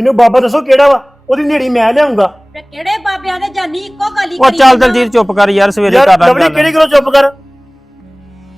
ਮੈਨੂੰ ਬਾਬਾ ਦੱਸੋ ਕਿਹੜਾ ਵਾ? ਉਹਦੀ ਨੇੜੀ ਮੈਂ ਲਿਆਉਂਗਾ। ਤੇ ਕਿਹੜੇ ਬਾਬਿਆਂ ਦੇ ਜਾਨੀ ਇੱਕੋ ਗੱਲ ਹੀ ਉਹ ਕਰੀ ਚੱਲ ਜਾਂਦਾ। ਦਲਜੀਤ ਚੁੱਪ ਕਰ ਯਾਰ ਸਵੇਰੇ ਯਾਰ ਕਰ ਲਾਂ ਲਵਲੀ ਕਿਹੜੀ ਗੱਲੋਂ ਚੁੱਪ ਕਰ?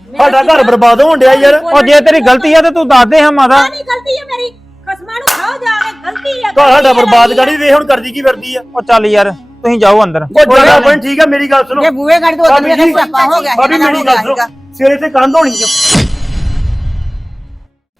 ਮੇਰਾ ਸਾਡਾ ਘਰ ਬਰਬਾਦ ਹੋਣ ਡਿਆ ਯਾਰ। ਉਹ ਜੇ ਤੇਰੀ ਗਲਤੀ ਆ ਤੇ ਤੂੰ ਦੱਸ ਦੇ ਹਾਂ ਮਾਤਾ। ਨਹੀਂ ਗਲਤੀ ਹੈ ਮੇਰੀ। ਖਸਮਾਂ ਨੂੰ ਖਾਓ ਜਾ ਕੇ ਗਲਤੀ ਹੈ ਘਰ ਸਾਡਾ ਬਰਬਾਦ। ਗੜੀ ਵੇ ਹੁਣ ਕਰਦੀ ਕੀ ਫਿਰਦੀ ਆ। ਉਹ ਚੱਲ ਯਾਰ ਤੁਸੀਂ ਜਾਓ ਅੰਦਰ। ਉਹ ਜਗਾ ਬਣ ਠੀਕ ਆ ਮੇਰੀ ਗੱਲ ਸੁਣੋ। ਜੇ ਬੂਹੇ ਗਾੜੀ ਤੋਂ ਭਾਬੀ ਜੀ, ਸਿਆਪਾ ਹੋ ਗਿਆ ਭਾਬੀ ਮੇਰੀ ਗੱਲ ਸੁਣੋ। ਸਵੇਰੇ ਤੇ ਕੰਧ ਹੋਣੀ ਆ।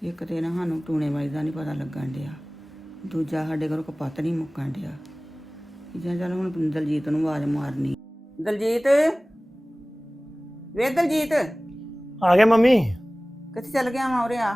ਇੱਕ ਤੇ ਨਾ ਸਾਨੂੰ ਟੂਣੇ ਵਾਲੀ ਦਾ ਨਹੀਂ ਪਤਾ ਲੱਗਣ ਡਿਆ। ਦੂਜਾ ਸਾਡੇ ਘਰੋਂ ਕਪੱਤ ਨਹੀਂ ਮੁੱਕਣ ਡਿਆ। ਜਾਂ ਚੱਲ ਹੁਣ ਦਲਜੀਤ ਨੂੰ ਆਵਾਜ਼ ਮਾਰਨੀ। ਦਲਜੀਤ? ਵੇ ਦਲਜੀਤ। ਆ ਗਏ ਮੰਮੀ। ਕਿੱਥੇ ਚੱਲ ਗਿਆ ਮਾਂ ਉਰੇ ਆ?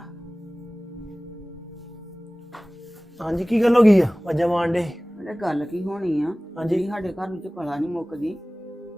ਹਾਂਜੀ ਕੀ ਗੱਲ ਹੋ ਗਈ ਆ? ਵਜਾ ਮਾਰਦੇ ਇਹ ਗੱਲ ਕੀ ਹੋਣੀ ਆ? ਹਾਂਜੀ। ਜਿਹੜੀ ਸਾਡੇ ਘਰ ਵਿੱਚ ਕਲਾ ਨਹੀਂ ਮੁੱਕਦੀ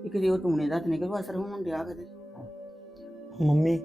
ਇੱਕ ਜੇ ਉਹ ਟੂਣੇ ਦਾ ਤੇ ਨਿਕਲ ਅਸਰ ਹੋਣ ਡਿਆ ਕਦੇ ਮੰਮੀ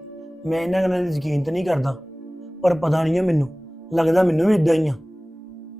ਮੈਂ ਇਹਨਾਂ ਗੱਲਾਂ ਤੇ ਯਕੀਨ ਤਾਂ ਨਹੀਂ ਕਰਦਾ ਪਰ ਪਤਾ ਨਹੀਂ ਆ ਮੈਨੂੰ ਲੱਗਦਾ ਮੈਨੂੰ ਵੀ ਇਦਾਂ ਹੀ ਆ।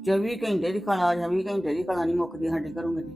24 ਘੰਟੇ ਦੀ ਕਲਾ 24 ਘੰਟੇ ਦੀ ਕਲਾ ਨਹੀਂ ਮੁੱਕਦੀ ਸਾਡੇ ਘਰੋਂ ਕਦੇ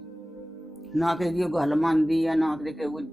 ਨਾ ਕਿਸੇ ਦੀ ਉਹ ਗੱਲ ਮੰਨਦੀ ਆ ਨਾ ਕਿਤੇ ਕੋਈ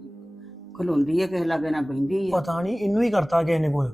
ਖਲੋਂਦੀ ਆ ਕਿਸੇ ਲਾਗੇ ਨਾ ਬਹਿੰਦੀ ਆ। ਪਤਾ ਨਹੀਂ ਇਹਨੂੰ ਹੀ ਕਰਤਾ ਕਿਸੇ ਨੇ ਕੋਈ।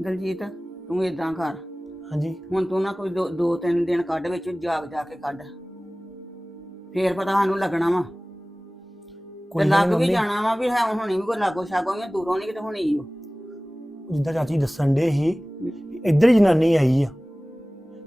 ਦਲਜੀਤ ਤੂੰ ਇਦਾਂ ਕਰ। ਹਾਂਜੀ। ਹੁਣ ਤੂੰ ਨਾ ਕੋਈ ਦੋ- ਦੋ ਤਿੰਨ ਦਿਨ ਕੱਢ ਵਿੱਚ ਜਾਗ ਜਾ ਕੇ ਕੱਢ। ਫੇਰ ਪਤਾ ਸਾਨੂੰ ਲੱਗਣਾ ਵਾ। ਤੇ ਕੋਈ ਲੱਗ ਵੀ ਜਾਣਾ ਵਾ ਵੀ ਹੈ ਹੁਣੀ ਵੀ ਕੋਈ ਲਾਗੋ ਛਾਗੋ ਜਾਂ ਦੂਰੋਂ ਨਹੀਂ ਕਿਤੇ ਹੁਣੀ ਓ। ਜਿੱਦਾਂ ਚਾਚੀ ਦੱਸਣ ਦੇ ਹੀ ਇੱਧਰ ਹੀ ਜਨਾਨੀ ਆਈ ਆ।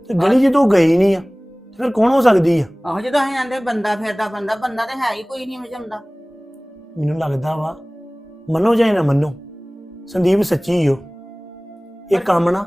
ਤੇ ਗਲੀ ਜਦੋਂ ਗਈ ਨਹੀਂ ਆ ਤੇ ਫਿਰ ਕੌਣ ਹੋ ਸਕਦੀ ਆ? ਆਹੋ ਜਦੋਂ ਅਸੀਂ ਆਂਦੇ ਬੰਦਾ ਫਿਰਦਾ ਬੰਦਾ ਬੰਦਾ ਤੇ ਹੈ ਹੀ ਕੋਈ ਨਹੀਂ ਵਜਮਦਾ ਮੈਨੂੰ ਲੱਗਦਾ ਵਾ ਮੰਨੋ ਜਾਂ ਨਾ ਮੰਨੋ ਸੰਦੀਪ ਸੱਚੀ ਓ। ਇਹ ਕੰਮ ਨਾ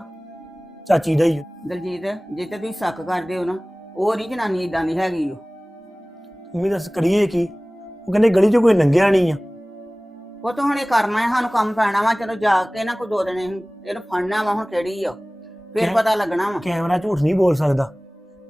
ਚਾਚੀ ਦਾ ਹੀ ਓ। ਦਲਜੀਤ ਜੇ ਤੇ ਤੁਸੀਂ ਸ਼ੱਕ ਕਰਦੇ ਹੋ ਨਾ ਉਹ ਨਹੀਂ ਜਨਾਨੀ ਇਦਾਂ ਦੀ ਹੈਗੀ ਓ। ਮੰਮੀ ਦੱਸ ਕਰੀਏ ਕੀ? ਉਹ ਕਹਿੰਦੇ ਗਲੀ 'ਚ ਕੋਈ ਲੰਘਿਆ ਨਹੀਂ ਆ। ਉਹ ਤਾਂ ਹੁਣ ਇਹ ਕਰਨਾ ਹੈ ਸਾਨੂੰ ਕੰਮ ਪੈਣਾ ਵਾ ਚਲੋ ਜਾ ਕੇ ਨਾ ਕੋਈ ਦੋ ਦਿਨ ਇਹਨੂੰ ਇਹਨੂੰ ਫੜਨਾ ਵਾ ਹੁਣ ਕਿਹੜੀ ਆ। ਫੇਰ ਕਿਆ? ਪਤਾ ਲੱਗਣਾ ਵਾ। ਕੈਮਰਾ ਝੂਠ ਨਹੀਂ ਬੋਲ ਸਕਦਾ।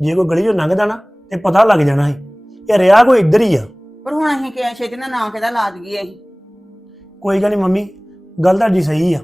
ਜੇ ਕੋਈ ਗਲੀ 'ਚੋਂ ਲੰਘਦਾ ਨਾ ਤੇ ਪਤਾ ਲੱਗ ਜਾਣਾ ਸੀ। ਇਹ ਰਿਆ ਕੋਈ ਇੱਧਰ ਹੀ ਆ। ਪਰ ਹੁਣ ਅਸੀਂ ਕਿ ਛੇਤੀ ਨਾਲ ਨਾਂ ਕਿਹਦਾ ਲਾ ਦਈਏ ਅਸੀਂ। ਕੋਈ ਗੱਲ ਨਹੀਂ ਮੰਮੀ ਗੱਲ ਤੁਹਾਡੀ ਸਹੀ ਆ।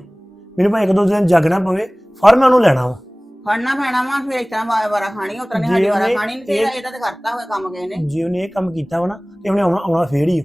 ਮੈਨੂੰ ਭਾਵੇਂ ਇੱਕ ਦੋ ਦਿਨ ਜਾਗਣਾ ਪਵੇ ਫਰ ਮੈਂ ਉਹਨੂੰ ਲੈਣਾ ਵਾ। ਫੜਨਾ ਪੈਣਾ ਵਾ ਫਿਰ ਤਰ੍ਹਾਂ ਵਾਰ ਵਾਰਾ ਖਾਣੀ ਉਤਰਾ ਨਹੀਂ ਜੇ ਸਾਡੀ ਵਾਰਾ ਉਹਨੇ ਖਾਣੀ ਨਹੀਂ ਤੇ ਇਹ- ਇਹਦਾ ਤਾਂ ਕਰਤਾ ਹੋਇਆ ਕੰਮ ਗਏ ਨੇ। ਜੇ ਉਹਨੇ ਇਹ ਕੰਮ ਕੀਤਾ ਵਾ ਨਾ ਤੇ ਉਹਨੇ ਆਉਣਾ ਆਉਣਾ ਫੇਰ ਹੀ ਆ।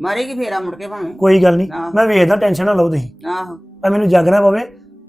ਮਾਰੇਗੀ ਫੇਰਾ ਮੁੜ ਕੇ ਭਾਵੇਂ। ਕੋਈ ਗੱਲ ਨਹੀਂ। ਮੈਂ ਵੇਖਦਾ ਟੈਨਸ਼ਨ ਨਾ ਲਓ ਤੁਸੀਂ। ਆਹੋ। ਪਰ ਮੈਨੂੰ ਜਾਗਣਾ ਪਵੇ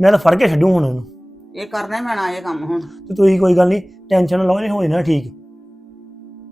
ਮੈਂ ਤਾਂ ਫੜ ਕੇ ਛੱਡੂ ਹੁਣ ਉਹਨੂੰ। ਇਹ ਕਰਨਾ ਹੀ ਪੈਣਾ ਇਹ ਕੰਮ ਹੁਣ। ਤੇ ਤੁਸੀਂ ਕੋਈ ਗੱਲ ਨਹੀਂ ਟੈਨਸ਼ਨ ਨਾ ਲਓ ਇਹ ਹੋ ਜਾਣਾ ਠੀਕ।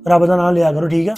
ਰੱਬ ਦਾ ਨਾਮ ਲਿਆ ਕਰੋ ਠੀਕ ਆ?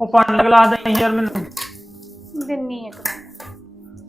ਉਹ ਪਾਣੀ ਦਾ ਗਲਾਸ ਦੇ ਯਾਰ ਮੈਨੂੰ। ਦਿੰਨੀ ਇੱਕ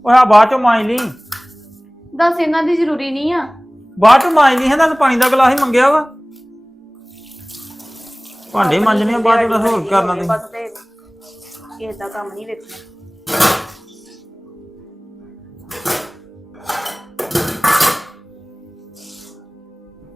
ਉਹ ਆ ਬਾਅਦ ਚੋਂ ਮਾਂਜ ਲਈ। ਦੱਸ ਇਹਨਾਂ ਦੀ ਜ਼ਰੂਰੀ ਨਹੀਂ ਆ। ਬਾਅਦ ਚੋਂ ਮਾਂਜ ਲਈ ਹੈ ਤਾਂ ਪਾਣੀ ਦਾ ਗਲਾਸ ਹੀ ਮੰਗਿਆ ਵਾ। ਭਾਂਡੇ ਮਾਂਜਣੇ ਆ ਬਾਅਦ ਚੋਂ ਦੱਸ ਹੋਰ ਕਰਨਾ ਬਸ ਤੇ ਦਾ ਕੰਮ ਨਹੀਂ ਵੇਖਣਾ।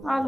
ਆ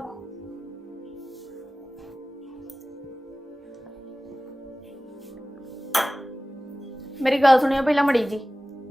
ਮੇਰੀ ਗੱਲ ਸੁਣਿਓ ਪਹਿਲਾਂ ਮੜੀ ਜੀ।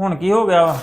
ਹੁਣ ਕੀ ਹੋ ਗਿਆ ਵਾ?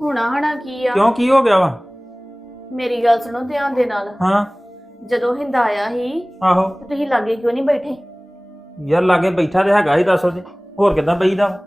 ਹੁਣਾ ਹਣਾ ਕੀ ਆ? ਕਿਉਂ ਕੀ ਹੋ ਗਿਆ ਵਾ? ਮੇਰੀ ਗੱਲ ਸੁਣੋ ਧਿਆਨ ਦੇ ਨਾਲ। ਹਾਂ। ਜਦੋਂ ਹਿੰਦਾ ਆਇਆ ਸੀ ਆਹੋ। ਤੇ ਤੁਸੀਂ ਲਾਗੇ ਕਿਉਂ ਨਹੀਂ ਬੈਠੇ? ਯਾਰ ਲਾਗੇ ਬੈਠਾ ਤੇ ਹੈਗਾ ਹੀ ਦੱਸ ਉਹਦੇ। ਹੋਰ ਕਿਦਾਂ ਬਈਦਾ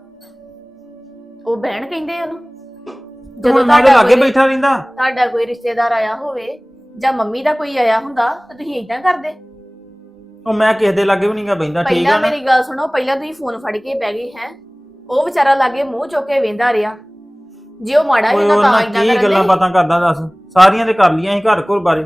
ਉਹ ਬਹਿਣ ਕਹਿੰਦੇ ਉਹਨੂੰ। ਜਦੋਂ ਮੈਂ ਉਹਦੇ ਲਾਗੇ ਬੈਠਾ ਰਹਿੰਦਾ। ਤੁਹਾਡਾ ਕੋਈ ਰਿਸ਼ਤੇਦਾਰ ਆਇਆ ਹੋਵੇ ਜਾਂ ਮੰਮੀ ਦਾ ਕੋਈ ਆਇਆ ਹੁੰਦਾ ਤਾਂ ਤੁਸੀਂ ਇਦਾਂ ਕਰਦੇ। ਉਹ ਮੈਂ ਕਿਸੇ ਦੇ ਲਾਗੇ ਵੀ ਨਹੀਂਗਾ ਬੈਂਦਾ ਠੀਕ ਪਹਿਲਾਂ ਆ ਨਾ? ਮੇਰੀ ਗੱਲ ਸੁਣੋ ਪਹਿਲਾਂ ਤੁਸੀਂ ਫੋਨ ਫੜ ਕੇ ਬਹਿ ਗਏ ਹੈ। ਉਹ ਵਿਚਾਰਾ ਲਾਗੇ ਮੂੰਹ ਚੁੱਕ ਕੇ ਵੇਂਦਾ ਰਿਹਾ। ਜੇ ਉਹ ਮਾੜਾ ਓਏ ਹੀ ਨਾ ਤਾਂ ਉਹਨਾਂ ਇਦਾਂ ਕੀ ਗੱਲਾਂ ਕਰਦੇ ਬਾਤਾਂ ਕਰਦਾ ਦੱਸ? ਸਾਰੀਆਂ ਤੇ ਕਰ ਲੀਆਂ ਸੀ ਘਰ ਘਰ ਬਾਰੇ।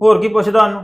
ਹੋਰ ਕੀ ਪੁੱਛਦਾ ਉਹਨੂੰ?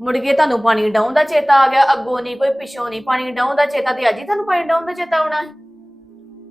ਮੁੜ ਕੇ ਤੁਹਾਨੂੰ ਪਾਣੀ ਡਾਉਣ ਦਾ ਚੇਤਾ ਆ ਗਿਆ। ਅੱਗੋਂ ਨਹੀਂ ਕੋਈ ਪਿੱਛੋਂ ਨਹੀਂ ਪਾਣੀ ਡਾਉਣ ਦਾ ਚੇਤਾ ਤੇ ਅੱਜ ਹੀ ਤੁਹਾਨੂੰ ਪਾਣੀ ਡਾਉਣ ਦਾ ਚੇਤਾ ਆਉਣਾ ਹੈ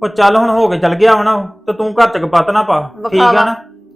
ਉਹ ਚੱਲ ਹੁਣ ਹੋ ਕੇ ਚੱਲ ਗਿਆ ਹੋਣਾ ਉਹ, ਤੇ ਤੂੰ ਘਰ ਚ ਕਪੱਤ ਨਾ ਪਾ ਠੀਕ ਆ ਨਾ?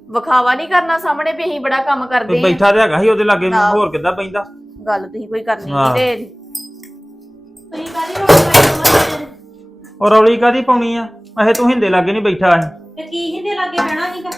ਵਿਖਾਵਾ ਨਹੀਂ ਕਰਨਾ ਸਾਹਮਣੇ ਵੀ ਅਸੀਂ ਬੜਾ ਕੰਮ ਤੇ ਕਰਦੇ ਹਾਂ ਬੈਠਾ ਤੇ ਹੈਗਾ ਸੀ ਉਹਦੇ ਲਾਗੇ। ਹੋਰ ਕਿੱਦਾਂ ਬੈਂਦਾ ਗੱਲ ਤੁਸੀਂ ਕੋਈ ਕਰਨੀ ਹਾਂ। ਨਹੀਂ ਤੇ। ਤੁਸੀਂ ਕਾਹਦੀ ਰੋਟੀ ਉਹ ਰੌਲੀ ਕਾਦੀ ਪਾਉਣੀ ਆ? ਅਹੇ ਤੂੰ ਹਿੰਦੇ ਲਾਗੇ ਨਹੀਂ ਬੈਠਾ ਇਹ ਤੇ ਕੀ ਹਿੰਦੇ ਲਾਗੇ ਬਹਿਣਾ ਸੀਗਾ?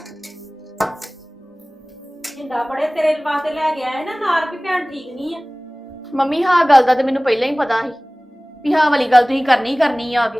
ਹਿੰਦਾ ਬੜੇ ਤੇਰੇ ਵਾਸਤੇ ਲੈ ਗਿਆ ਹੈ ਨਾ ਨਾਲ ਵੀ ਭੈਣ ਠੀਕ ਨਹੀਂ ਆ। ਮੰਮੀ ਹਾਂ ਗੱਲ ਦਾ ਤੇ ਮੈਨੂੰ ਪਹਿਲਾਂ ਹੀ ਪਤਾ ਸੀ ਵੀ ਹਾਂ ਵਾਲੀ ਗੱਲ ਤੁਸੀਂ ਕਰਨੀ ਹੀ ਕਰਨੀ ਆ ਆ ਕੇ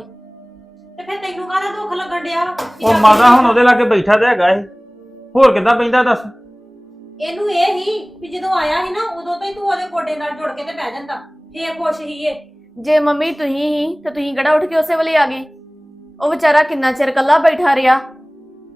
ਤੇ ਫਿਰ ਤੈਨੂੰ ਕਾਹਦਾ ਦੁੱਖ ਲੱਗਣ ਡਿਆ ਵਾ? ਵੀ ਉਹ ਜਾ ਮਾਦਾ ਕੇ ਹੁਣ ਉਹਦੇ ਲਾਗੇ ਬੈਠਾ ਤੇ ਹੈਗਾ ਇਹ। ਹੋਰ ਕਿੱਦਾਂ ਬੈਂਦਾ ਦੱਸ? ਇਹਨੂੰ ਇਹ ਹੀ ਵੀ ਜਦੋਂ ਆਇਆ ਸੀ ਨਾ ਉਦੋਂ ਤੋਂ ਹੀ ਤੂੰ ਉਹਦੇ ਗੋਡੇ ਨਾਲ ਜੁੜ ਕੇ ਤੇ ਬਹਿ ਜਾਂਦਾ। ਫੇਰ ਖੁਸ਼ ਹੀ ਇਹ। ਜੇ ਮੰਮੀ ਤੁਸੀਂ ਹੀ ਤਾਂ ਤੁਸੀਂ ਕਿਹੜਾ ਉੱਠ ਕੇ ਉਸੇ ਵੇਲੇ ਆ ਗਏ? ਉਹ ਵਿਚਾਰਾ ਕਿੰਨਾ ਚਿਰ ਕੱਲਾ ਬੈਠਾ ਰਿਹਾ।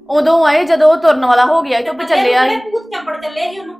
ਉਦੋਂ ਆਏ ਜਦੋਂ ਉਹ ਤੁਰਨ ਵਾਲਾ ਹੋ ਗਿਆ ਚੁੱਪ ਚੱਲਿਆ ਸੀ। ਭੂਤ ਚੰਬੜ ਚੱਲੇ ਸੀ ਉਹਨੂੰ?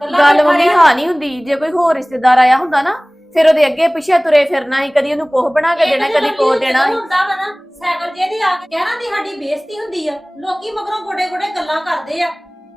ਕੱਲਾ ਗੱਲ ਬੈਠਾ ਮੰਮੀ ਰਿਹਾ। ਹਾਂ ਨਹੀਂ ਹੁੰਦੀ। ਜੇ ਕੋਈ ਹੋਰ ਰਿਸ਼ਤੇਦਾਰ ਆਇਆ ਹੁੰਦਾ ਨਾ ਫਿਰ ਉਹਦੇ ਅੱਗੇ ਪਿੱਛੇ ਤੁਰੇ ਫਿਰਨਾ ਸੀ ਕਦੀ ਉਹਨੂੰ ਕੋਹ ਬਣਾ ਕੇ ਦੇਣਾ ਤਾਂ ਕਦੀ ਕੋਹ ਦੇਣਾ ਸੀ। ਹੁੰਦਾ ਵਾ ਨਾ ਸਾਈਕਲ ਜੇ ਦੀ ਆ ਕੇ ਕਹਿਣਾ ਦੀ ਸਾਡੀ ਬੇਇੱਜ਼ਤੀ ਹੁੰਦੀ ਆ। ਲੋਕੀ ਮਗਰੋਂ ਗੋਡੇ ਗੋਡੇ ਗੱਲਾਂ ਕਰਦੇ ਆ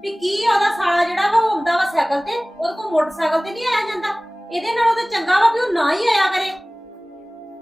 ਵੀ ਕੀ ਉਹਦਾ ਸਾਲਾ ਜਿਹੜਾ ਵਾ ਉਹ ਆਉਂਦਾ ਵਾ ਸਾਈਕਲ ਤੇ ਉਹਦੇ ਕੋਲ ਮੋਟਰਸਾਈਕਲ ਤੇ ਨਹੀਂ ਆਇਆ ਜਾਂਦਾ। ਇਹਦੇ ਨਾਲ ਉਹਦਾ ਚੰਗਾ ਵਾ ਵੀ ਉਹ ਨਾ ਹੀ ਆਇਆ ਕਰੇ।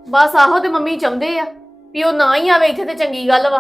ਬਸ ਆਹੋ ਤੇ ਮੰਮੀ ਚਾਹੁੰਦੇ ਆ ਵੀ ਉਹ ਨਾ ਹੀ ਆਵੇ ਇੱਥੇ ਤੇ ਚੰਗੀ ਗੱਲ ਵਾ।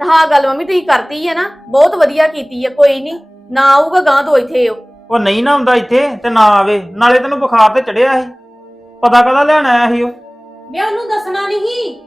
ਤੇ ਹਾਂ ਗੱਲ ਮੰਮੀ ਤੁਸੀਂ ਕਰਤੀ ਹੈ ਨਾ ਬਹੁਤ ਵਧੀਆ ਕੀਤੀ ਹੈ ਕੋਈ ਨਹੀਂ ਨਾ ਆਊਗਾ ਗਾਂ ਤੋਂ ਇੱਥੇ ਉਹ। ਉਹ ਨਹੀਂ ਨਾ ਹੁੰਦਾ ਇੱਥੇ ਤੇ ਨਾ ਆਵੇ ਨਾਲੇ ਤੈਨੂੰ ਬੁਖਾਰ ਤੇ ਚੜਿਆ ਸੀ। ਪਤਾ ਕਦਾ ਲੈਣ ਆਇਆ ਸੀ ਉਹ? ਮੈਂ ਉਹਨੂੰ ਦੱਸਣਾ ਨਹੀਂ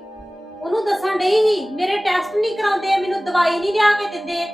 ਉਹਨੂੰ ਦੱਸਣ ਡਈ ਸੀ ਮੇਰੇ ਟੈਸਟ ਨਹੀਂ ਕਰਾਉਂਦੇ ਮੈਨੂੰ ਦਵਾਈ ਨਹੀਂ ਲਿਆ ਕੇ ਦਿੰਦੇ।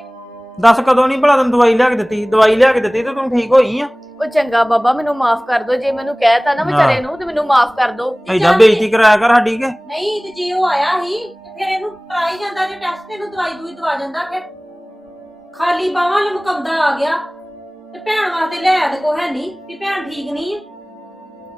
ਦੱਸ ਕਦੋਂ ਨਹੀਂ ਭਲਾ ਤੈਨੂੰ ਦਵਾਈ ਲਿਆ ਕੇ ਦਿੱਤੀ? ਦਵਾਈ ਲਿਆ ਕੇ ਦਿੱਤੀ ਤੇ ਤੂੰ ਠੀਕ ਹੋਈ ਆ? ਉਹ ਚੰਗਾ ਬਾਬਾ ਮੈਨੂੰ ਮਾਫ ਕਰ ਦਿਓ। ਜੇ ਮੈਨੂੰ ਕਹਿਤਾ ਨਾ ਵਿਚਾਰੇ ਨੂੰ ਤੇ ਮੈਨੂੰ ਮਾਫ ਕਰ ਦਿਓ। ਐਦਾਂ ਚੱਲ ਬੇਇੱਜ਼ਤੀ ਕਰਾਇਆ ਕਰ ਸਾਡੀ ਕੇ। ਨਹੀਂ ਤੇ ਜੇ ਉਹ ਆਇਆ ਸੀ ਤੇ ਫਿਰ ਇਹਨੂੰ ਕਰਾਈ ਜਾਂਦਾ ਜੇ ਟੈਸਟ ਤੇ ਇਹਨੂੰ ਦਵਾਈ ਦੂਈ ਦਵਾ ਜਾਂਦਾ ਫਿਰ। ਖਾਲੀ ਬਾਹਾਂ ਲਮਕਾਉਂਦਾ ਆ ਗਿਆ। ਤੇ ਭੈਣ ਵਾਸਤੇ ਲੈ ਆ ਤੇ ਕੋ ਹੈ ਨਹੀਂ ਵੀ ਭੈਣ ਠੀਕ ਨਹੀਂ ਆ।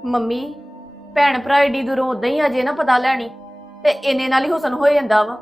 ਮੰਮੀ ਭੈਣ ਭਰਾ ਏਡੀ ਦੂਰੋਂ ਉਦਾਂ ਹੀ ਅਜੇ ਨਾ ਪਤਾ ਲੈਣੀ ਤੇ ਇੰਨੇ ਨਾਲ ਹੀ ਹੁਸਨ ਹੋ ਜਾਂਦਾ ਵਾ।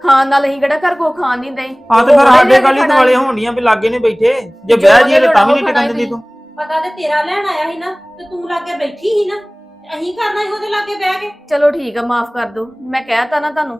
ਖਾਣ ਨਾਲ ਅਸੀਂ ਕਿਹੜਾ ਘਰ ਕੋ ਖਾਣ ਨਹੀਂ ਦਈ। ਆ ਤੇ ਫਿਰ ਸਾਡੇ ਗੱਲ ਹੀ ਦਿਵਾਲੇ ਹੋਣੀਆਂ ਵੀ ਲਾਗੇ ਨਹੀਂ ਬੈਠੇ। ਜੇ ਬਹਿ ਜੀਏ ਤੇ ਵੀ ਨਹੀਂ ਟਿਕਣ ਦਿੰਦੀ ਤੂੰ। ਪਤਾ ਤੇ ਤੇਰਾ ਲੈਣ ਆਇਆ ਸੀ ਨਾ ਤੇ ਤੂੰ ਲਾਗੇ ਬੈਠੀ ਸੀ ਨਾ ਅਸੀਂ ਕਰਨਾ ਸੀ ਉਹਦੇ ਲਾਗੇ ਬਹਿ ਕੇ ਚਲੋ ਠੀਕ ਆ ਮਾਫ ਕਰ ਦਿਓ ਮੈਂ ਕਹਿਤਾ ਨਾ ਤੁਹਾਨੂੰ।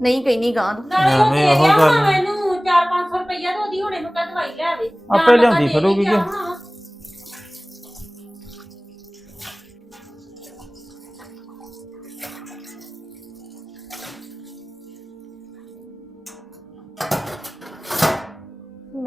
ਨਹੀਂ ਕਹਿਨੀ ਗਾਂ ਤੋਂ। ਨਾਲੇ ਉਹ ਦੇ ਗਿਆ ਗੱਲ। ਹੁਣ ਇਹਨੂੰ 4-500 ਰੁਪਈਆ ਤੇ ਉਹਦੀ ਹੁਣ ਇਹਨੂੰ ਕਹ ਦਵਾਈ ਲੈ ਆਵੇ। ਆਪੇ ਲਿਆਉਂਦੀ ਫਿਰੂਗੀ ਕਿ।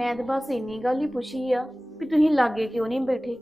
ਮੈਂ ਤਾਂ ਬਸ ਇੰਨੀ ਗੱਲ ਹੀ ਪੁੱਛੀ ਆ ਵੀ ਤੁਸੀਂ ਲਾਗੇ ਕਿਉਂ ਨਹੀਂ ਬੈਠੇ?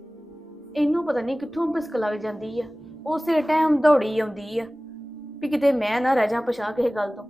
ਇਹਨੂੰ ਪਤਾ ਨਹੀਂ ਕਿੱਥੋਂ ਪਿਸਕ ਲੱਗ ਜਾਂਦੀ ਆ, ਉਸੇ ਟਾਈਮ ਦੌੜੀ ਆਉਂਦੀ ਆ ਵੀ ਕਿਤੇ ਮੈਂ ਨਾ ਰਹਿ ਜਾ ਪਛਾ ਕਿਸੇ ਗੱਲ ਤੋਂ।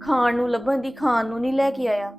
ਖਾਣ ਨੂੰ ਲੱਭਣ ਦੀ, ਖਾਣ ਨੂੰ ਨਹੀਂ ਲੈ ਕੇ ਆਇਆ।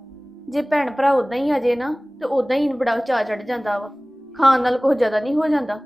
ਜੇ ਭੈਣ ਭਰਾ ਉਦਾਂ ਹੀ ਅਜੇ ਨਾ, ਤੇ ਉਦਾਂ ਹੀ ਬੜਾ ਚਾਅ ਚੜ ਜਾਂਦਾ ਵਾ। ਖਾਣ ਨਾਲ ਕੁਝ ਜ਼ਿਆਦਾ ਨਹੀਂ ਹੋ ਜਾਂਦਾ।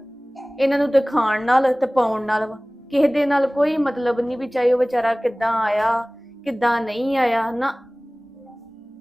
ਇਹਨਾਂ ਨੂੰ ਤੇ ਖਾਣ ਨਾਲ ਤੇ ਪਾਉਣ ਨਾਲ ਵਾ। ਕਿਸੇ ਦੇ ਨਾਲ ਕੋਈ ਮਤਲਬ ਨਹੀਂ ਵੀ ਚਾਹੇ ਉਹ ਵਿਚਾਰਾ ਕਿੱਦਾਂ ਆਇਆ, ਕਿੱਦਾਂ ਨਹੀਂ ਆਇਆ, ਨਾ।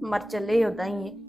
ਮਰ ਚੱਲੇ ਉਦਾਂ ਹੀ ਹੈ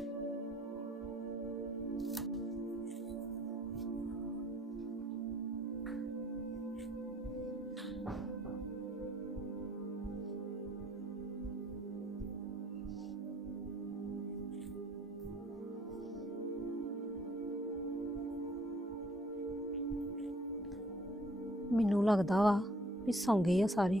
ਲੱਗਦਾ ਵਾ ਵੀ ਸੌਂ ਗਏ ਆ ਸਾਰੇ।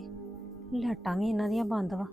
ਲਾਈਟਾਂ ਵੀ ਇਹਨਾਂ ਦੀਆਂ ਬੰਦ ਵਾ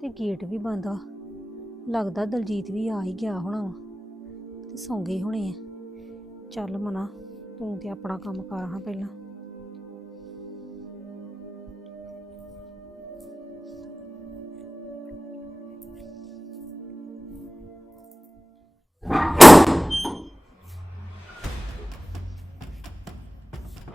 ਤੇ ਗੇਟ ਵੀ ਬੰਦ ਵਾ। ਲੱਗਦਾ ਦਲਜੀਤ ਵੀ ਆ ਹੀ ਗਿਆ ਹੋਣਾ ਵਾ ਤੇ ਸੌਂ ਗਏ ਹੋਣੇ ਆ। ਚੱਲ ਮਨਾ, ਤੂੰ ਤੇ ਆਪਣਾ ਕੰਮ ਕਰ ਹਾਂ ਪਹਿਲਾਂ।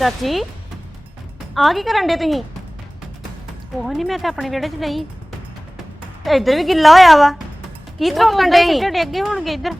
ਚਾਚੀ। ਆ ਕੀ ਕਰਨ ਦੇ ਤੁਸੀਂ? ਉਹ ਨਹੀਂ ਮੈਂ ਤਾਂ ਆਪਣੇ ਵਿਹੜੇ 'ਚ ਲਈ। ਤੇ ਇੱਧਰ ਵੀ ਗਿੱਲਾ ਹੋਇਆ ਵਾ। ਕੀ ਤਰੋਕਣ ਦੇ ਸੀ? ਡੇਗੇ ਹੋਣਗੇ ਇੱਧਰ।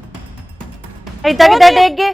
ਏਦਾਂ ਕਿੱਦਾਂ ਡੇਗ ਗਏ?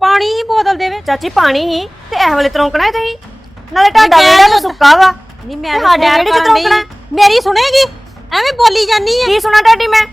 ਪਾਣੀ ਹੀ ਬੋਤਲ ਦੇ ਵਿੱਚ ਚਾਚੀ ਪਾਣੀ ਹੀ। ਤੇ ਇਹ ਵੇਲੇ ਤਰੋਕਣਾ ਹੈ ਤੁਸੀਂ? ਨਾਲੇ ਤੁਹਾਡਾ ਮੈਂ ਵਿਹੜਾ ਤਾਂ ਸੁੱਕਾ ਵਾ। ਨਹੀਂ ਤੇ ਸਾਡੇ ਵਿਹੜੇ 'ਚ ਤਰੋਕਣਾ ਮੇਰੀ ਸੁਣੇਗੀ? ਐਵੇਂ ਬੋਲੀ ਜਾਨੀ ਆ। ਕੀ ਸੁਣਾ ਤੁਹਾਡੀ ਮੈਂ?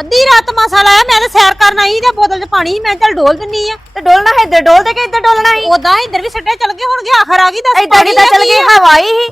ਅੱਧੀ ਰਾਤ ਮਸਾ ਲਾਇਆ ਮੈਂ ਤਾਂ ਸੈਰ ਕਰਨ ਆਈ ਤੇ ਬੋਤਲ 'ਚ ਪਾਣੀ ਸੀ, ਮੈਂ ਚੱਲ ਡੋਲ ਦਿੰਨੀ ਆ। ਤੇ ਡੋਲਣਾ ਹੈ ਇੱਧਰ ਡੋਲ ਦੇ ਕੇ ਇੱਧਰ ਡੋਲਣਾ ਸੀ? ਉਦਾਂ ਇੱਧਰ ਵੀ ਸਿੱਟੇ ਚੱਲ ਗਏ ਹੋਣਗੇ ਆਖਰ ਆ ਗਈ ਦੱਸ ਏਦਾਂ ਪਾਣੀ ਕਿੱਦਾਂ ਆ ਚੱਲ ਕੀ ਗਈ ਆ? ਹਵਾ ਹੀ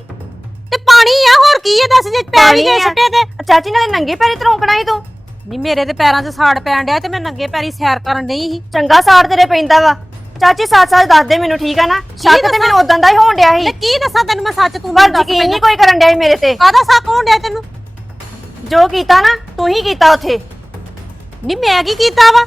ਤੇ ਪਾਣੀ ਆ ਹੋਰ ਕੀ ਆ ਦੱਸ ਜੇ ਪੈ ਵੀ ਪਾਣੀ ਗਏ ਆ। ਸਿੱਟੇ ਤੇ। ਚਾਚੀ ਨਾਲੇ ਨੰਗੇ ਪੈਰੀ ਤਰੋਕਣਾ ਸੀ ਤੂੰ। ਨਹੀਂ ਮੇਰੇ ਤੇ ਪੈਰਾਂ 'ਚ ਸਾੜ ਪੈਣ ਡਿਆ ਤੇ ਮੈਂ ਨੰਗੇ ਪੈਰੀ ਸੈਰ ਕਰਨ ਡਈ ਸੀ। ਚੰਗਾ ਸਾੜ ਤੇਰੇ ਪੈਂਦਾ ਵਾ। ਚਾਚੀ ਸੱਚ ਸੱਚ ਦੱਸ ਦੇ ਮੈਨੂੰ ਠੀਕ ਆ ਨਾ? ਸ਼ੱਕ ਤੇ ਦੱਸਾਂ? ਮੈਨੂੰ ਉਦਾਂ ਦਾ ਹੀ ਹੋਣ ਡਿਆ ਤੇ ਸੀ ਕੀ ਦੱਸਾਂ ਤੈਨੂੰ ਮੈਂ ਸੱਚ ਤੂੰ ਪਰ ਮੈਨੂੰ ਦੱਸ ਯਕੀਨ ਨਹੀਂ ਕੋਈ ਕਰਨ ਡਿਆ ਸੀ ਮੇਰੇ ਤੇ। ਕਾਹਦਾ ਸੱਕ ਹੋਣ ਡਿਆ ਤੈਨੂੰ? ਜੋ ਕੀਤਾ ਨਾ ਤੂੰ ਹੀ ਕੀਤਾ ਉੱਥੇ। ਨਹੀਂ ਮੈਂ ਕੀ ਕੀਤਾ ਵਾ?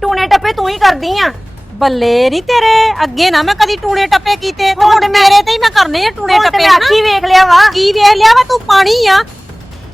ਟੂਣੇ ਟੱਪੇ ਤੂੰ ਹੀ ਕਰਦੀ ਆ। ਬੱਲੇ ਨਹੀਂ ਤੇਰੇ ਅੱਗੇ ਨਾ ਮੈਂ ਕਦੀ ਟੂਣੇ ਟੱਪੇ ਕੀਤੇ। ਤੇ ਹੁਣ ਮੇਰੇ ਤੇ ਹੀ ਮੈਂ ਕਰਨੇ ਆ ਟੂਣੇ ਹੁਣ ਤੇ ਟੱਪੇ ਮੈਂ ਹਨਾ? ਅੱਖੀ ਵੇਖ ਲਿਆ ਵਾ। ਕੀ ਵੇਖ ਲਿਆ ਵਾ? ਤੂੰ ਪਾਣੀ ਆ।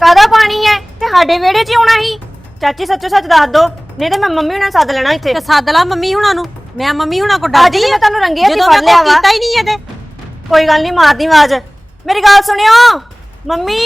ਕਾਦਾ ਪਾਣੀ ਹੈ ਤੇ ਸਾਡੇ ਵਿਹੜੇ 'ਚ ਹੀ ਆਉਣਾ ਸੀ। ਚਾਚੀ ਸੱਚੋ ਸੱਚ ਦੱਸ ਦੋ। ਨਹੀਂ ਤੇ ਮੈਂ ਮੰਮੀ ਹੁਣਾਂ ਸੱਦ ਲੈਣਾ ਇੱਥੇ। ਤੇ ਸੱਦ ਲਾ ਮੰਮੀ ਹੁਣਾਂ ਨੂੰ। ਮੈਂ ਮੰਮੀ ਹੁਣਾਂ ਕੋ ਅੱਜ ਡਰਦੀ ਮੈਂ ਤੁਹਾਨੂੰ ਰੰਗੇ ਹੱਥੀ ਜਦੋਂ ਫੜ ਮੈਂ ਲਿਆ ਵਾ। ਕੀਤਾ ਹੀ ਨਹੀਂ ਇਹਦੇ। ਕੋਈ ਗੱਲ ਨਹੀਂ ਮਾਰਦੀ ਆਵਾਜ਼। ਮੇਰੀ ਗੱਲ ਸੁਣਿਓ। ਮੰਮੀ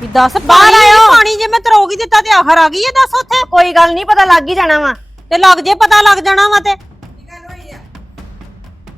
ਵੀ ਦੱਸ ਬਾਹਰ ਆਇਓ। ਪਾਣੀ ਜੇ ਮੈਂ ਤਰੋਗੀ ਦਿੱਤਾ ਤੇ ਆਖਰ ਆ ਗਈ ਹੈ ਦੱਸ ਉੱਥੇ। ਕੋਈ ਗੱਲ ਨਹੀਂ ਪਤਾ ਲੱਗ ਹੀ ਜਾਣਾ ਵਾ। ਤੇ ਲੱਗ ਜੇ ਪਤਾ ਲੱਗ ਜਾਣਾ ਵਾ ਤੇ।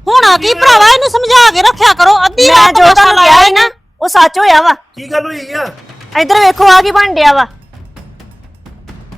ਹੁਣ ਆ ਕੀ ਭਰਾਵਾ ਇਹਨੂੰ ਸਮਝਾ ਕੇ ਰੱਖਿਆ ਕਰੋ। ਅੱਧੀ ਮੈਂ ਰਾਤ ਜੋ ਤੁਹਾਨੂੰ ਕਿਹਾ ਸੀ ਨਾ ਉਹ ਸੱਚ ਹੋਇਆ ਵਾ। ਕੀ ਗੱਲ ਹੋਈ ਆ? ਇੱਧਰ ਵੇਖੋ ਆ ਕੀ ਬਣ ਡਿਆ ਵਾ।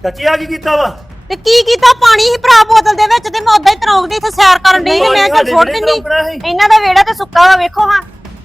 ਚਾਚੀ ਆ ਕੀ ਕੀਤਾ ਵਾ? ਤੇ ਕੀ ਕੀਤਾ? ਪਾਣੀ ਹੀ ਭਰਾ ਬੋਤਲ ਦੇ ਵਿੱਚ ਤੇ ਮੈਂ ਉਦਾਂ ਹੀ ਤਰੋਂਗਦੀ ਇੱਥੇ ਸੈਰ ਕਰਨ ਡਈ ਤੇ ਮੈਂ ਸੁੱਟ ਜਿਹੜੇ ਦਿੰਨੀ। ਇਹਨਾਂ ਦਾ ਵੇੜਾ ਤੇ ਸੁੱਕਾ ਵਾ ਵੇਖੋ ਹਾਂ।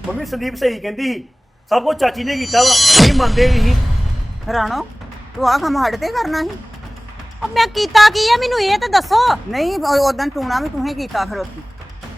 ਮੰਮੀ ਸੰਦੀਪ ਸਹੀ ਕਹਿੰਦੀ ਸੀ। ਸਭ ਕੁਝ ਚਾਚੀ ਨੇ ਕੀਤਾ ਵਾ ਇਹ ਮੰਨਦੇ ਨਹੀਂ। ਸੀ ਰਾਣੋ ਤੂੰ ਆ ਕੰਮ ਸਾਡੇ ਤੇ ਕਰਨਾ ਸੀ? ਉਹ ਮੈਂ ਕੀਤਾ ਕੀ ਆ? ਮੈਨੂੰ ਇਹ ਤੇ ਦੱਸੋ। ਨਹੀਂ ਉਦੋਂ ਟੂਣਾ ਵੀ ਤੂੰ ਹੀ ਕੀਤਾ ਫਿਰ ਉੱਥੇ।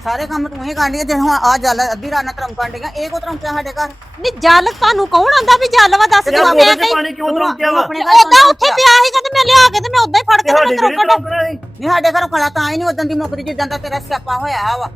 ਸਾਰੇ ਕੰਮ ਤੂੰ ਹੀ ਕਰਨੀ ਜੇ ਹੁਣ ਆ ਜਲ ਅੱਧੀ ਰਾਤ ਨਾਲ ਤਰਮਕਣ ਡੇਗਾ ਇਹ ਕੋ ਤਰਮਕਿਆ ਸਾਡੇ ਘਰ? ਨਹੀਂ ਜਲ ਤੁਹਾਨੂੰ ਕੌਣ ਆਂਦਾ ਵੀ ਜਲ ਵਾ? ਦੱਸ ਤੇ ਮੈਂ ਕਹੀ ਪਾਣੀ ਕਿਉਂ ਵਾ? ਆਪਣੇ ਤੇ ਘਰ ਉਦਾਂ ਉੱਥੇ ਪਿਆ ਸੀਗਾ ਤੇ ਮੈਂ ਲਿਆ ਕੇ ਤੇ ਮੈਂ ਉਦਾਂ ਹੀ ਫੜ ਤੇ ਕੇ ਤੇ ਸਾਡੇ ਮੈਂ ਜਿਹੜੇ ਤਰੋਕਣਾ ਤਰੋਂਕਣਾ ਸੀ? ਨਹੀਂ ਸਾਡੇ ਘਰੋਂ ਕਲਾ ਤਾਂ ਹੀ ਨਹੀਂ ਉਦੋਂ ਦੀ ਮੁੱਕਦੀ ਜਿੱਦਾਂ ਦਾ ਤੇਰਾ ਸਿਆਪਾ ਹੋਇਆ ਵਾ।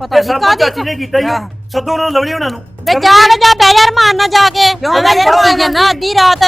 ਪਤਾ ਨਹੀਂ ਕਾਦੀ ਚਾਚੀ ਨੇ ਕੀਤਾ ਹੀ। ਸੱਦੋ ਉਹਨਾਂ ਨੂੰ ਲਵਲੀ ਉਹਨਾਂ ਨੂੰ। ਵੇ ਜਾ ਕੇ ਜਾ ਬਹਿ ਜਾ ਰਮਾਨ ਨਾ ਜਾ ਕੇ। ਕਿਉਂ ਬਹਿ ਜਾ ਰਮਾਨ ਜਾਂਦਾ ਅੱਧੀ ਰਾਤ।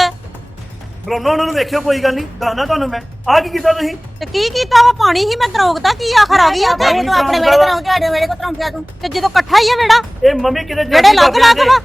ਬੁਲਾਉਣਾ ਉਹਨਾਂ ਨੂੰ ਵੇਖਿਓ ਕੋਈ ਗੱਲ ਨਹੀਂ ਦੱਸਣਾ ਤੁਹਾਨੂੰ ਮੈਂ। ਆ ਕੀ ਕੀਤਾ ਤੁਸੀਂ? ਤੇ ਕੀ ਕੀਤਾ ਵਾ ਪਾਣੀ ਹੀ ਮੈਂ ਤਰੋਕਦਾ ਕੀ ਆਖਰ ਆ ਗਈ ਉੱਥੇ? ਤੂੰ ਆਪਣੇ ਵੇੜੇ ਤੇ ਰਹੂੰ ਸਾਡੇ ਵੇੜੇ ਕੋ ਤਰਮਕਿਆ ਤੂੰ। ਤੇ ਜਦੋਂ ਇਕੱਠਾ ਹੀ ਆ ਵੇੜਾ ਇਹ ਮੰਮੀ ਕਿਤੇ ਜਿਹੜੇ ਜਾਂਦੀ ਲੱਗ ਲੱਗ। ਵਾ।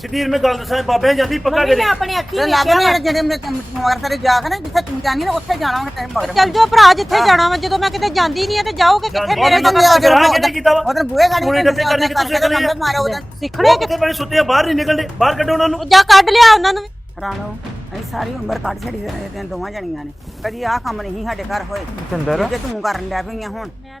ਸਿੱਧੀ ਮੈਂ ਗੱਲ ਦੱਸਾਂ ਬਾਬਿਆਂ ਜਾਂਦੀ ਪੱਕਾ ਮੰਮੀ ਕਰੇ ਮੈਂ ਆਪਣੀ ਅੱਖੀ ਤੇ ਲੱਭ ਵੇਖਿਆ ਨੇ ਜਿਹੜੇ ਮੇਰੇ ਮਗਰ ਤੇਰੇ ਜਾ ਕੇ ਨਾ ਜਿੱਥੇ ਤੂੰ ਜਾਣੀ ਨਾ ਉੱਥੇ ਜਾਣਾ ਵਾ ਤੇਰੇ ਮਗਰ। ਚੱਲ ਜੋ ਭਰਾ ਜਿੱਥੇ ਜਾਣਾ ਵਾ ਜਦੋਂ ਮੈਂ ਕਿਤੇ ਜਾਂਦੀ ਨਹੀਂ ਆ ਤੇ ਜਾਓਗੇ ਕਿੱਥੇ? ਮੇਰੇ। ਨਾਲ ਆ ਵਾ? ਉਧਰ ਬੂਹੇ ਗਾੜੀ ਪੂਰੇ ਡੱਬੇ ਕਰਨੇ ਕਿੱਥੇ ਕਰਕੇ ਸਿੱਖਣੇ ਆ? ਲੰਬੇ ਮਾਰੇ ਉਧਰ ਸਿੱਖਣੇ ਕਿਤੇ ਬਣੇ ਸੁੱਤੇ ਆ ਬਾਹਰ ਨਹੀਂ ਨਿਕਲਦੇ ਬਾਹਰ ਕੱਢੋ ਉਹਨਾਂ ਨੂੰ। ਜਾ ਕੱਢ ਲਿਆ ਉਹਨਾਂ ਨੂੰ ਵੀ। ਰਾਣੋ ਅਸੀਂ ਸਾਰੀ ਉਮਰ ਕੱਢ ਛੜੀ ਤੇ ਦੋਵਾਂ ਜਣੀਆਂ ਨੇ। ਕਦੀ ਆਹ ਕੰਮ ਨਹੀਂ ਸਾਡੇ ਘਰ ਹੋਏ। ਜਿੰਦਰ ਜੇ ਤੂੰ ਕਰਨ ਲੱਗ ਪਈਆਂ ਹੁਣ। ਮੈਂ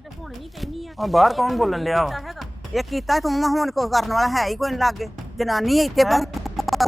ਤੇ ਹੁਣ ਨਹੀਂ ਕਹਿੰਨੀ ਆ। ਆ ਬਾਹਰ ਕੌਣ ਬੋਲਣ ਵਾ? ਹੈਗਾ। ਇਹ ਕੀਤਾ ਤੂੰ ਮੈਂ ਹੁਣ ਕੋਈ ਕਰਨ ਵਾਲਾ ਹੈ ਹੀ ਕੋਈ ਨਹੀਂ ਲੱਗੇ। ਜਨਾਨੀ ਇੱਥੇ ਪਹੁੰਚ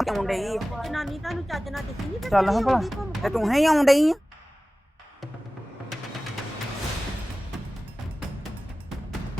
ਕਿਉਂ ਡਈ ਆ? ਜਨਾਨੀ ਤੁਹਾਨੂੰ ਚੱਜ ਨਾਲ ਦਿਖੀ ਨਹੀਂ ਚੱਲ ਹਾਂ ਭਲਾ। ਤੇ ਤੂੰ ਹੀ ਆਉਣ ਡਈ ਆ।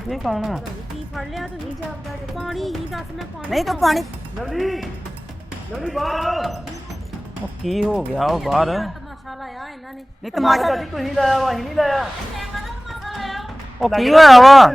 ਇਹ ਕੌਣ ਵਾ ਕੀ ਫੜ ਲਿਆ ਤੁਸੀਂ। ਪਾਣੀ ਹੀ ਦੱਸ ਮੈਂ ਪਾਣੀ ਨਹੀਂ ਤੂੰ ਪਾਣੀ ਲਵਲੀ ਲਵਲੀ ਬਾਹਰ ਆਓ ਉਹ ਕੀ ਹੋ ਗਿਆ ਉਹ ਬਾਹਰ? ਤਮਾਸ਼ਾ ਲਾਇਆ ਇਹਨਾਂ ਨੇ। ਨਹੀਂ ਤਮਾਸ਼ਾ ਚਾਚੀ ਤੁਸੀਂ ਲਾਇਆ ਵਾ ਅਸੀਂ ਨਹੀਂ ਲਾਇਆ। ਉਹ ਕੀ ਹੋਇਆ ਵਾ?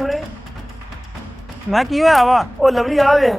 ਮੈਂ ਕੀ ਹੋਇਆ ਵਾ? ਉਹ ਲਵਲੀ ਆ ਵੇ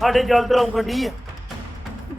ਸਾਡੇ ਜਲ ਤਰਾਉ ਗੱਡੀ ਆ।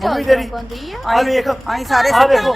ਮੰਮੀ ਤੇਰੀ ਆ। ਵੇਖ ਅਸੀਂ ਸਾਰੇ ਆ। ਵੇਖੋ।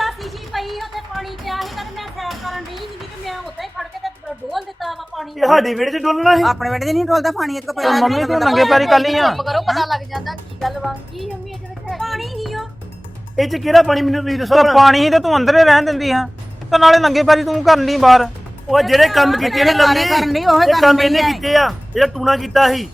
ਪਈ ਪਾਣੀ ਪਿਆ ਸੀ ਕਦੇ ਮੈਂ ਸੈਰ ਕਰਨ ਨਹੀਂ ਸੀ ਤੇ ਮੈਂ ਉੱਥੇ ਹੀ ਫੜ ਕੇ ਤੇ ਡੋਲ ਦਿੱਤਾ ਵਾ ਪਾਣੀ ਇਹ ਸਾਡੀ ਵਿਹੜੇ 'ਚ ਡੋਲਣਾ ਸੀ। ਆਪਣੇ ਵੇੜੇ 'ਚ ਨਹੀਂ ਢੋਲਦਾ ਪਾਣੀ ਇਹ ਤੋਂ ਪਹਿਲਾਂ ਮੰਮੀ ਤੂੰ ਨੰਗੇ ਪੈਰੀ ਕੱਲੀ ਆ। ਕਰੋ ਪਤਾ ਲੱਗ ਜਾਂਦਾ ਕੀ ਗੱਲ ਵਾ। ਕੀ ਮੰਮੀ ਇਹਦੇ ਵਿੱਚ ਹੈ ਪਾਣੀ ਹੀ ਉਹ ਇਹ 'ਚ ਕਿਹੜਾ ਪਾਣੀ ਮੈਨੂੰ ਤੁਸੀਂ ਦੱਸੋ ਤੇ ਭਲਾ? ਪਾਣੀ ਹੀ ਤੇ ਤੂੰ ਅੰਦਰ ਰਹਿਣ ਦਿੰਦੀ ਹਾਂ ਤੇ ਨਾਲੇ ਨੰਗੇ ਪੈਰੀ ਤੂੰ ਕਰਨ ਲਈ ਬਾਹਰ। ਉਹ ਜਿਹੜੇ ਕੰਮ ਕੀਤੇ ਨੇ ਲਵਲੀ ਕਰਨ ਡਈ, ਉਹੀ ਇਹ ਕੰਮ ਡਈ ਇਹਨੇ ਆ। ਕੀਤੇ ਆ ਜਿਹੜਾ ਟੂਣਾ ਕੀਤਾ ਸੀ।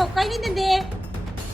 ਮੌਕਾ ਹੀ ਨਹੀਂ ਦਿੰਦੇ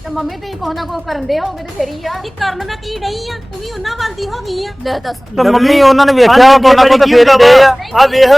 ਤੇ ਮੰਮੀ ਤੁਸੀਂ ਕੋਹ ਨਾ ਕੋਹ ਕਰਨ ਦੇ ਹੋਗੇ ਤੇ ਫੇਰ ਹੀ ਆ। ਕੀ ਕਰਨ ਮੈਂ ਕੀ ਡਈ ਆ? ਤੂੰ ਵੀ ਉਹਨਾਂ ਵੱਲ ਦੀ ਹੋ ਗਈ ਆ। ਲੈ ਦੱਸ। ਤੇ ਮੰਮੀ ਉਹਨਾਂ ਨੇ ਵੇਖਿਆ ਕੋਨਾ ਕੋ ਤੇ ਫੇਰ ਹੀ ਦੇ ਆ। ਆ ਵੇਖ।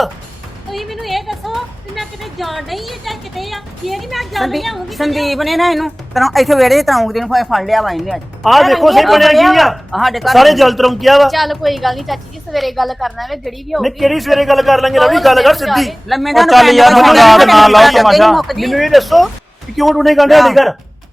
ਤੁਸੀਂ ਮੈਨੂੰ ਇਹ ਦੱਸੋ ਕਿ ਮੈਂ ਕਿਤੇ ਜਾਣ ਡਈ ਆ ਜਾਂ ਕਿਤੇ ਆ? ਇਹ ਨਹੀਂ ਮੈਂ ਜਾਣ ਲਿਆਉਂਗੀ ਸੰਦੀਪ ਨੇ ਨਾ ਇਹਨੂੰ ਤਰਾਂ ਇੱਥੇ ਵੇੜੇ 'ਚ ਤਰਾਉਂਗ ਦੀ ਨੂੰ ਫੜ ਲਿਆ ਵਾ ਇਹਨੇ ਅੱਜ। ਆ ਦੇਖੋ ਸੇ ਬਣਿਆ ਕੀ ਆ? ਸਾਡੇ ਘਰ ਸਾਰੇ ਜਲ ਤਰੰਕਿਆ ਵਾ। ਚੱਲ ਕੋਈ ਗੱਲ ਨਹੀਂ ਚਾਚੀ ਜੀ ਸਵੇਰੇ ਗੱਲ ਕਰਨਾ ਵੇ ਜਿਹੜੀ ਵੀ ਹੋਊਗੀ। ਕਿਹੜੀ ਸਵੇਰੇ ਗੱਲ ਕਰ ਲਾਂਗੇ? ਰਵੀ ਗੱਲ ਕਰ ਸਿੱਧੀ। ਲੰਮੇ ਚੱਲ ਯਾਰ, ਰਾਤ ਨਾ ਲਾਓ ਤਮਾਸ਼ਾ। ਮੈਨੂੰ ਇਹ ਦੱਸੋ ਕਿ ਕਿਉਂ ਟੂਣੇ ਕਾਂਡੇ ਸਾਡੇ ਘਰ?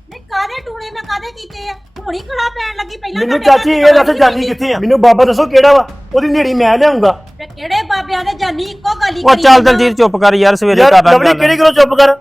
ਨਹੀਂ ਕਾਦੇ ਟੂਣੇ ਮੈਂ ਕਾਦੇ ਕੀਤੇ ਆ? ਹੁਣੀ ਕੜਾ ਪੈਣ ਲੱਗੀ ਪਹਿਲਾਂ ਮੈਨੂੰ ਚਾਚੀ ਇਹ ਦੱਸ ਜਾਨੀ ਕਿੱਥੇ ਆ? ਮੈਨੂੰ ਬਾਬਾ ਦੱਸੋ ਕਿਹੜਾ ਵਾ? ਉਹਦੀ ਨੇੜੀ ਮੈਂ ਲਿਆਉਂਗਾ। ਤੇ ਕਿਹੜੇ ਬਾਬਿਆਂ ਦੇ ਜਾਨੀ ਇੱਕੋ ਗੱਲ ਹੀ ਉਹ ਕਰੀ ਚੱਲ ਜਾਂਦਾ। ਦਲਜੀਤ ਚੁੱਪ ਕਰ ਯਾਰ ਸਵੇਰੇ ਯਾਰ ਕਰ ਲਵਲੀ। ਕਿਹੜੀ ਗੱਲੋਂ ਚੁੱਪ ਕਰ?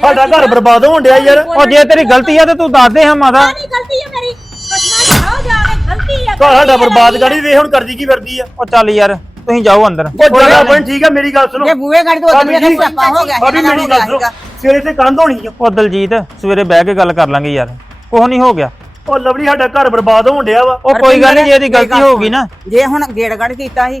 ਸਾਡਾ ਘਰ ਬਰਬਾਦ ਹੋਣ ਡਿਆ ਯਾਰ। ਉਹ ਜੇ ਤੇਰੀ ਗਲਤੀ ਆ ਤੇ ਤੂੰ ਦੱਸ ਦੇ ਹਾਂ ਮਾਤਾ। ਆਹ ਨਹੀਂ ਗਲਤੀ ਹੈ ਮੇਰੀ। ਕਸਮਾਂ ਖਾਓ ਜਾ ਕੇ ਗਲਤੀ ਹੈ ਘਰ ਸਾਡਾ ਬਰਬਾਦ। ਗਾੜੀ ਵੇ ਹੁਣ ਕਰਦੀ ਕੀ ਫਿਰਦੀ ਆ। ਉਹ ਚੱਲ ਯਾਰ। ਤੁਸੀਂ ਜਾਓ ਅੰਦਰ। ਉਹ ਜਗਾ ਬਣ ਠੀਕ ਆ ਮੇਰੀ ਗੱਲ ਸੁਣੋ। ਜੇ ਬੂਹੇ ਗਾੜੀ ਤੋਂ ਉਦੋਂ ਜੀ, ਸਿਆਪਾ ਹੋ ਗਿਆ ਭਾਬੀ ਮੇਰੀ ਗੱਲ ਸੁਣੋ। ਸਵੇਰੇ ਤੇ ਕੰਧ ਹੋਣੀ ਆ। ਉਹ ਦਲਜੀਤ ਸਵੇਰੇ ਬਹਿ ਕੇ ਗੱਲ ਕਰ ਲਾਂਗੇ ਯਾਰ। ਕੁਛ ਨਹੀਂ ਹੋ ਗਿਆ। ਉਹ ਲਵਲੀ ਸਾਡਾ ਘਰ ਬਰਬਾਦ ਹੋਣ ਡਿਆ ਵਾ। ਉਹ ਕੋਈ ਗੱਲ ਨਹੀਂ ਜੇ ਇਹਦੀ ਗਲਤੀ ਹੋਊਗੀ ਨਾ। ਜੇ ਹੁਣ ਗੇੜਗੜ ਕੀਤਾ ਸੀ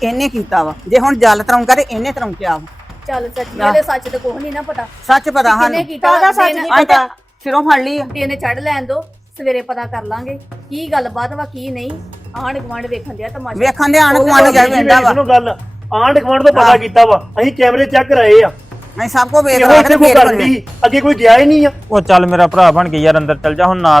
ਇਹਨੇ ਕੀਤਾ ਵਾ। ਜੇ ਹੁਣ ਜਲ ਤਰੌਂਕਾ ਤੇ ਇਹਨੇ ਤਰੌਂਕਿਆ ਵਾ। ਚੱਲ ਚਾਚੀ ਇਹਦੇ ਸੱਚ ਤੇ ਕੋਹ ਨਹੀਂ ਨਾ ਪਤਾ। ਸੱਚ ਪਤਾ ਕਿਹਨੇ ਸਾਨੂੰ। ਕੀਤਾ ਉਹਦਾ ਸੱਚ ਨਹੀਂ ਅੱਜ ਤਾਂ ਸਿਰੋਂ ਫੜ ਲਈ ਦਿਨ ਚੜ ਲੈਣ ਦੋ ਸਵੇਰੇ ਪਤਾ ਕਰ ਲਾਂਗੇ। ਕੀ ਗੱਲਬਾਤ ਵਾ ਕੀ ਨਹੀਂ। ਆਂਢ ਗੁਆਂਢ ਵੇਖਣ ਦਿਆ ਤਮਾਸ਼ਾ। ਵੇਖਣ ਦੇ ਆਣ ਗੁਆਂਢ ਜਾ ਭਾਬੀ ਜੀ, ਵੇਂਦਾ ਮੇਰੀ ਵਾ। ਸੁਣੋ ਗੱਲ ਆਂਢ ਗੁਆਂਢ ਤੋਂ ਪਤਾ ਕੀਤਾ ਵਾ ਅਸੀਂ ਕੈਮਰੇ ਚੈੱਕ ਕਰਾਏ ਆ। ਅਸੀਂ ਸਭ ਕੋ ਵੇਖ ਇਹੋ ਰਹੇ ਇੱਥੇ ਕੋਈ ਕਰਦੀ ਅੱਗੇ ਕੋਈ ਗਿਆ ਹੀ ਨਹੀਂ ਆ। ਉਹ ਚੱਲ ਮੇਰਾ ਭਰਾ ਬਣ ਕੇ ਯਾਰ ਅੰਦਰ ਚੱਲ ਜਾ ਹੁਣ ਨਾ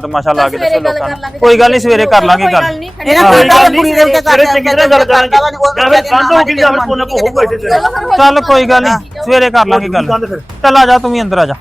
ਤਮਾਸ਼ਾ ਲਾ ਕੇ ਸਵੇਰੇ ਦੱਸੋ ਗੱਲ ਲੋਕਾਂ ਕਰ ਨੂੰ। ਲਾਂਗੇ ਕੋਈ ਗੱਲ ਨਹੀਂ ਸਵੇਰੇ ਕਰ ਲਾਂਗੇ ਗੱਲ। ਨਹੀਂ ਇਹਨਾਂ ਕੋਈ ਕੋਈ ਗੱਲ ਕੁੜੀ ਦੇ ਉੱਤੇ ਸਵੇਰੇ ਚੰਗੀ ਤਰ੍ਹਾਂ ਗੱਲ ਕਰਾਂਗੇ। ਜਾਂ ਫਿਰ ਕੰਧ ਹੋ ਕੇ ਜਾਂ ਫਿਰ ਕੋਨਾ ਕੋ ਹੋਊਗਾ ਇੱਥੇ ਤੇਰੇ। ਚਲੋ ਕੋਈ ਗੱਲ ਨਹੀਂ ਸਵੇਰੇ ਕਰ ਲਾਂਗੇ ਗੱਲ। ਚੱਲ ਆ ਜਾ ਤੂੰ ਵੀ ਅੰਦਰ ਆ ਜਾ।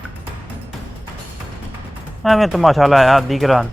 ਐਵੇਂ ਤਮਾਸ਼ਾ ਲਾਇਆ ਅੱਧੀ ਕਰਾਨ